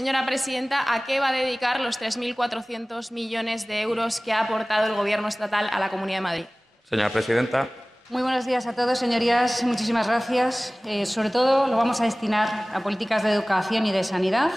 Señora presidenta, ¿a qué va a dedicar los 3.400 millones de euros que ha aportado el Gobierno estatal a la Comunidad de Madrid? Señora presidenta. Muy buenos días a todos, señorías. Muchísimas gracias. Eh, sobre todo lo vamos a destinar a políticas de educación y de sanidad.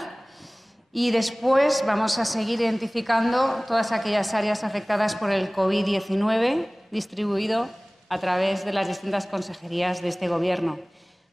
Y después vamos a seguir identificando todas aquellas áreas afectadas por el COVID-19 distribuido a través de las distintas consejerías de este Gobierno.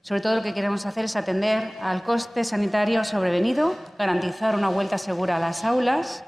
Sobre todo lo que queremos hacer es atender al coste sanitario sobrevenido, garantizar una vuelta segura a las aulas,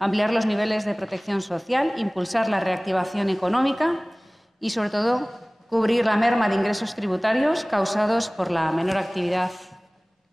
ampliar los niveles de protección social, impulsar la reactivación económica y, sobre todo, cubrir la merma de ingresos tributarios causados por la menor actividad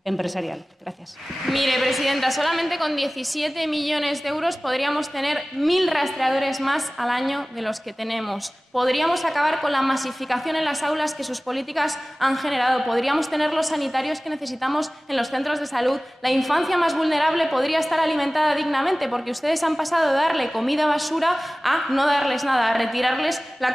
empresarial. Gracias. Mire, presidenta, solamente con 17 millones de euros podríamos tener mil rastreadores más al año de los que tenemos. Podríamos acabar con la masificación en las aulas que sus políticas han generado. Podríamos tener los sanitarios que necesitamos en los centros de salud. La infancia más vulnerable podría estar alimentada dignamente porque ustedes han pasado de darle comida basura a no darles nada, a retirarles la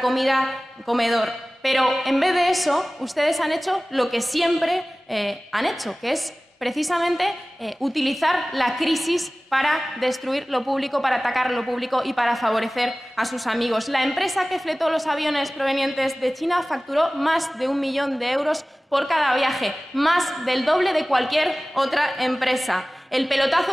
comida comedor. Pero en vez de eso, ustedes han hecho lo que siempre eh, han hecho, que es precisamente eh, utilizar la crisis para destruir lo público, para atacar lo público y para favorecer a sus amigos. La empresa que fletó los aviones provenientes de China facturó más de un millón de euros por cada viaje, más del doble de cualquier otra empresa. El pelotazo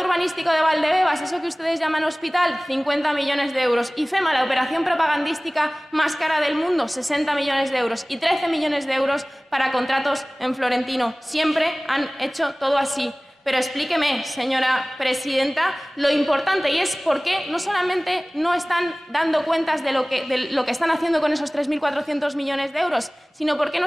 urbanístico de Valdebebas, eso que ustedes llaman hospital, 50 millones de euros. Y FEMA, la operación propagandística más cara del mundo, 60 millones de euros. Y 13 millones de euros para contratos en Florentino. Siempre han hecho todo así. Pero explíqueme, señora presidenta, lo importante y es por qué no solamente no están dando cuentas de lo que, de lo que están haciendo con esos 3.400 millones de euros, sino por qué no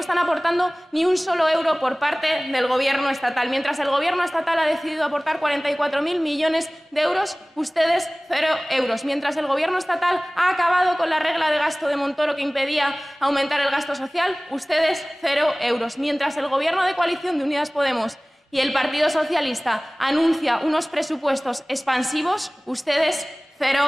están aportando ni un solo euro por parte del Gobierno estatal. Mientras el Gobierno estatal ha decidido aportar 44.000 millones de euros, ustedes cero euros. Mientras el Gobierno estatal ha acabado con la regla de gasto de Montoro que impedía aumentar el gasto social, ustedes cero euros. Mientras el Gobierno de coalición de Unidas Podemos y el Partido Socialista anuncia unos presupuestos expansivos, ustedes cero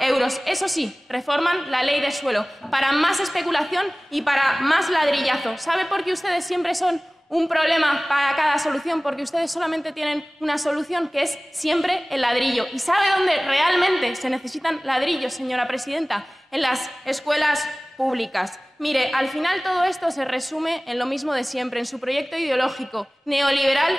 euros. Eso sí, reforman la ley de suelo para más especulación y para más ladrillazo. ¿Sabe por qué ustedes siempre son un problema para cada solución? Porque ustedes solamente tienen una solución que es siempre el ladrillo. ¿Y sabe dónde realmente se necesitan ladrillos, señora presidenta? En las escuelas públicas. Mire, al final todo esto se resume en lo mismo de siempre, en su proyecto ideológico, neoliberal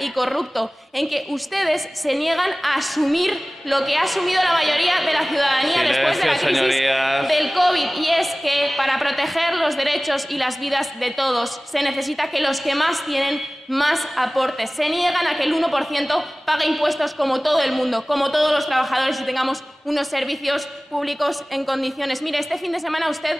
y corrupto, en que ustedes se niegan a asumir lo que ha asumido la mayoría de la ciudadanía después de la crisis del COVID, y es que para proteger los derechos y las vidas de todos se necesita que los que más tienen más aportes. Se niegan a que el 1% pague impuestos como todo el mundo, como todos los trabajadores y tengamos unos servicios públicos en condiciones. Mire, este fin de semana usted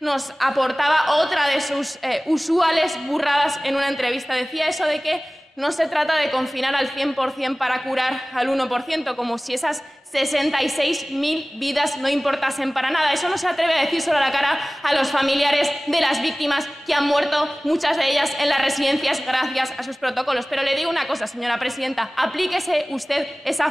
nos aportaba otra de sus eh, usuales burradas en una entrevista. Decía eso de que no se trata de confinar al 100% para curar al 1%, como si esas 66.000 vidas no importasen para nada. Eso no se atreve a decir solo a la cara a los familiares de las víctimas que han muerto, muchas de ellas en las residencias gracias a sus protocolos. Pero le digo una cosa, señora presidenta, aplíquese usted esa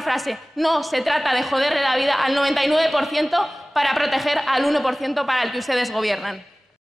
frase. No se trata de joderle la vida al 99% para proteger al 1% para el que ustedes gobiernan.